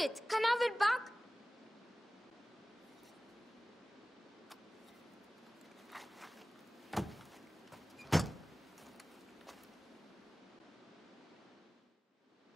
it. Can I have it back?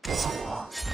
Oh.